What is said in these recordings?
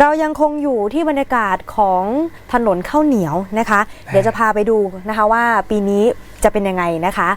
เรายังคงอยู่ที่บรรยากาศของถนนข้าวเหนียวนะคะ เดี๋ยวจะพาไปดูนะคะว่าปีนี้จะเป็นยังไงนะคะ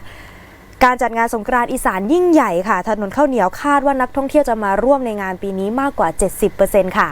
การจัดงานสงกรานต์อีสานยิ่งใหญ่ค่ะ ถนนข้าวเหนียวคาดว่านักท่องเที่ยวจะมาร่วมในงานปีนี้มากกว่า 70%ค่ะ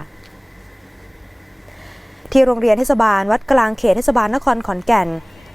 ที่โรงเรียนเทศบาลวัดกลางเขตเทศบาลนครขอนแก่น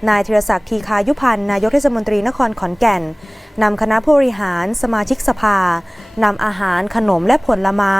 นายธีรศักดิ์ทีคายุพันธ์นายกเทศมนตรีนครขอนแก่นนำคณะผู้บริหารสมาชิกสภานำอาหารขนมและผลไม้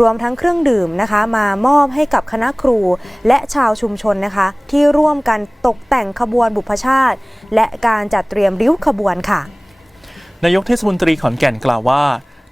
รวมทั้งเครื่องดื่มนะคะ มามอบให้กับคณะครูและชาวชุมชนนะคะ ที่ร่วมกันตกแต่งขบวนบุพชาติ และการจัดเตรียมริ้วขบวนค่ะ นายกเทศมนตรีขอนแก่นกล่าวว่า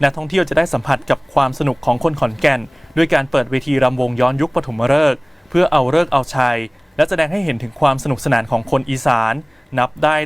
นักท่องเที่ยวจะได้สัมผัสกับความสนุกของคนขอนแก่น ด้วยการเปิดเวทีรำวงย้อนยุคปฐมฤกษ์เพื่อเอาเลิกเอาชัย และแสดงให้เห็นถึงความสนุกสนานของคนอีสาน นับได้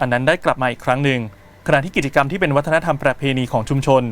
อันนั้นได้กลับมาอีกครั้งหนึ่งขณะที่กิจกรรมที่เป็นวัฒนธรรมประเพณีของชุมชน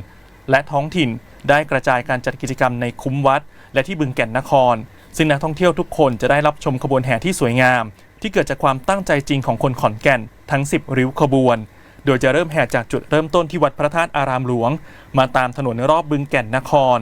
และท้องถิ่นได้กระจายการจัดกิจกรรมในคุ้มวัด และที่บึงแก่นนคร ซึ่งนักท่องเที่ยวทุกคนจะได้รับชมขบวนแห่ที่สวยงาม ที่เกิดจากความตั้งใจจริงของคนขอนแก่นทั้ง 10 ริ้วขบวน โดยจะเริ่มแห่จากจุดเริ่มต้นที่วัดพระธาตุอารามหลวง มาตามถนนรอบบึงแก่นนคร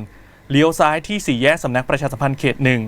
เลี้ยวซ้ายที่สี่แยกสำนักประชาสัมพันธ์เขตหนึ่ง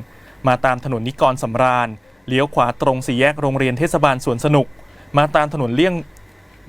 มาตามถนนนิกรสำราญ เลี้ยวขวาตรงสี่แยกโรงเรียนเทศบาลสวนสนุก มาตามถนนเลี่ยง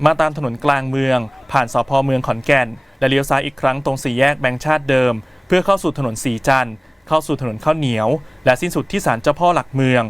มาตามถนนกลางเมือง ผ่านสพเมืองขอนแก่น และเลี้ยวซ้ายอีกครั้งตรงสี่แยกแบงค์ชาติเดิม เพื่อเข้าสู่ถนนสีจันทร์เข้าสู่ถนนข้าวเหนียว และสิ้นสุดที่ศาลเจ้าพ่อหลักเมือง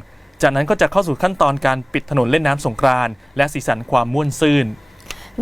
จากนั้นก็จะเข้าสู่ขั้นตอนการปิดถนนเล่นน้ำสงกรานต์และสีสันความม่วนซื่น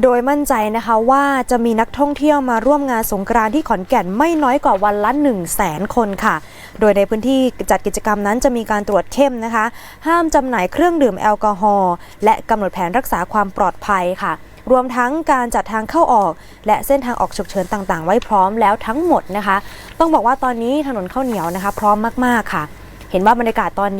โดยมั่นใจนะคะว่าจะมีนักท่องเที่ยวมาร่วมงานสงกรานที่ขอนแก่นไม่น้อยกว่าวันละ 1 0 0 0 0แสนคนค่ะ โดยในพื้นที่จัดกิจกรรมนั้นจะมีการตรวจเข้มนะคะ ห้ามจำหน่ายเครื่องดื่มแอลกอฮอล์และกำหนดแผนรักษาความปลอดภัยค่ะ รวมทั้งการจัดทางเข้าออก และเส้นทางออกฉุกเฉินต่างๆ ไว้พร้อมแล้วทั้งหมดนะคะ ต้องบอกว่าตอนนี้ถนนข้าวเหนียวนะคะ พร้อมมากๆค่ะเห็นว่าบรรยากาศตอน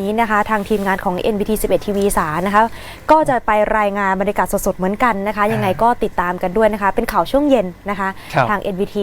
นี้นะคะ ทางทีมงานของ NBT 11 TV สารนะคะ ก็จะไปรายงานบรรยากาศสดๆเหมือนกันนะคะ ยังไงก็ติดตามกันด้วยนะคะ เป็นข่าวช่วงเย็นนะคะครับทาง NBT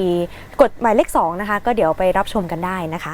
กดหมายเลข2นะคะ ก็เดี๋ยวไปรับชมกันได้นะคะ